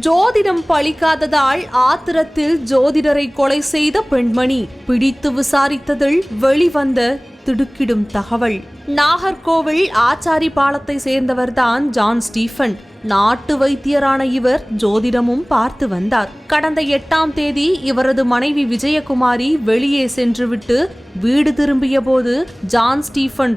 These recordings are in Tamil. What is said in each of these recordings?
ஜோதிடம் பழிக்காததால் ஆத்திரத்தில் ஜோதிடரை கொலை செய்த பெண்மணி. பிடித்து விசாரித்ததில் வெளிவந்த திடுக்கிடும் தகவல். நாகர்கோவில் ஆச்சாரி பாலத்தை சேர்ந்தவர்தான் ஜான் ஸ்டீஃபன். நாட்டு வைத்தியரான இவர் ஜோதிடமும் பார்த்து வந்தார். கடந்த எட்டாம் தேதி இவரது மனைவி விஜயகுமாரி வெளியே சென்றுவிட்டு வீடு திரும்பிய போது ஜான் ஸ்டீஃபன்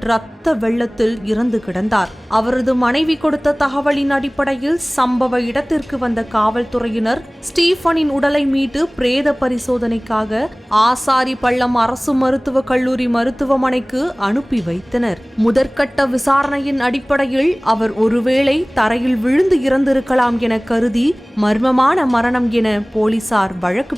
ரத்த வெள்ளத்தில் இறந்து கிடந்தார். அவரது மனைவி கொடுத்த தகவலின் அடிப்படையில் சம்பவ இடத்திற்கு வந்த காவல்துறையினர் ஸ்டீஃபனின் உடலை மீட்டு பிரேத பரிசோதனைக்காக ஆசாரி பள்ளம் அரசு மருத்துவக் கல்லூரி மருத்துவமனைக்கு அனுப்பி வைத்தனர். முதற்கட்ட விசாரணையின் அடிப்படையில் அவர் ஒருவேளை தரையில் விழுந்து இறந்திருக்கலாம் என கருதி மர்மமான மரணம் என போலீசார் வழக்கு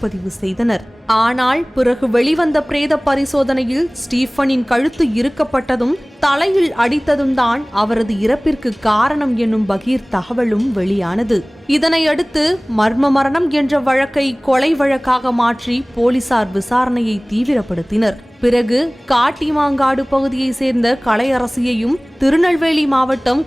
பதிவு செய்தனர். ஆனால் பிறகு வெளிவந்த பிரேத பரிசோதனையில் ஸ்டீஃபனின் கழுத்து இருக்கப்பட்டதும் தலையில் அடித்ததும் தான் அவரது இறப்பிற்கு காரணம் என்னும் பகீர் தகவலும் வெளியானது. இதனையடுத்து மர்ம மரணம் என்ற வழக்கை கொலை வழக்காக மாற்றி போலீசார் விசாரணையை தீவிரப்படுத்தினர். பிறகு காட்டிமாங்காடு பகுதியை சேர்ந்த கலையரசியையும் திருநெல்வேலி மாவட்டம்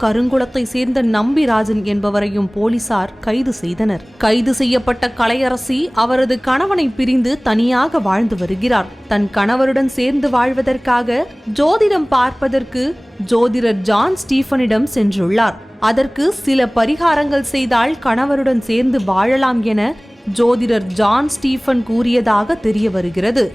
கருங்குளத்தை சேர்ந்த நம்பிராஜன் என்பவரையும் போலீசார் கைது செய்தனர். கைது செய்யப்பட்ட கலையரசி அவரது கணவனை பிரிந்து தனியாக வாழ்ந்து வருகிறார். தன் கணவருடன் சேர்ந்து வாழ்வதற்காக ஜோதிடம் பார்ப்பதற்கு ஜோதிடர் ஜான் ஸ்டீஃபனிடம் சென்றுள்ளார். அதற்கு சில பரிகாரங்கள் செய்தால் கணவருடன் சேர்ந்து வாழலாம் என ஜோதிடர் ஜான் ஸ்டீஃபன் கூறியதாக தெரிய வருகிறது.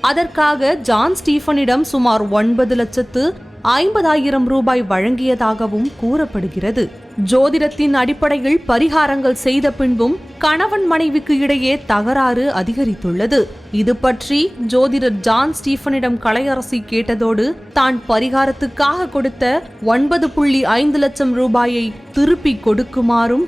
அதற்காக ஜான் ஸ்டீஃபனிடம் சுமார் ஒன்பது லட்சத்து ஐம்பதாயிரம் ரூபாய் வழங்கியதாகவும் கூறப்படுகிறது. ஜோதிடத்தின் அடிப்படையில் பரிகாரங்கள் செய்த பின்பும் கணவன் மனைவிக்கு இடையே தகராறு அதிகரித்துள்ளது. இது பற்றி ஜோதிடர் ஜான் ஸ்டீஃபனிடம் கலையரசி கேட்டதோடு தான் பரிகாரத்துக்காக கொடுத்த ஒன்பது புள்ளி ஐந்து லட்சம் ரூபாயை திருப்பி கொடுக்குமாறும்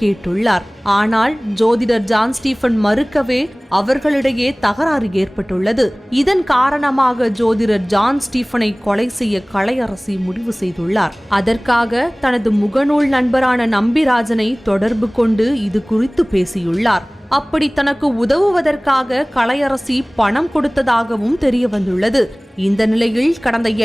கேட்டுள்ளார். ஆனால் ஜோதிடர் ஜான் ஸ்டீஃபன் மறுக்கவே அவர்களிடையே தகராறு ஏற்பட்டுள்ளது. இதன் காரணமாக ஜோதிடர் ஜான் ஸ்டீஃபனை கொலை செய்ய கலையரசி முடிவு செய்துள்ளார். அதற்காக தனது முகநூல் நண்பரான நம்பிராஜனை தொடர்பு கொண்டு இது குறித்து பேசியுள்ளார். அப்படி தனக்கு உதவுவதற்காக கலையரசி பணம் கொடுத்ததாகவும் தெரிய வந்துள்ளது இந்த நிலையில் கடந்த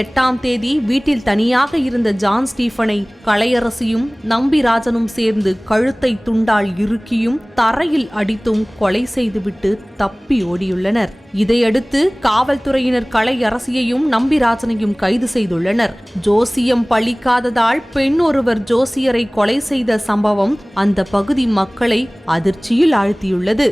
எட்டாம் தேதி வீட்டில் தனியாக இருந்த ஜான் ஸ்டீஃபனை கலையரசியும் நம்பிராஜனும் சேர்ந்து கழுத்தை துண்டால் இறுக்கியும் தரையில் அடித்தும் கொலை செய்துவிட்டு தப்பி ஓடியுள்ளனர். இதையடுத்து காவல்துறையினர் கலையரசியையும் நம்பிராஜனையும் கைது செய்துள்ளனர். ஜோசியம் பழிக்காததால் பெண் ஒருவர் ஜோசியரை கொலை செய்த சம்பவம் அந்த பகுதி மக்களை அதிர்ச்சியில் ஆழ்த்தியுள்ளது.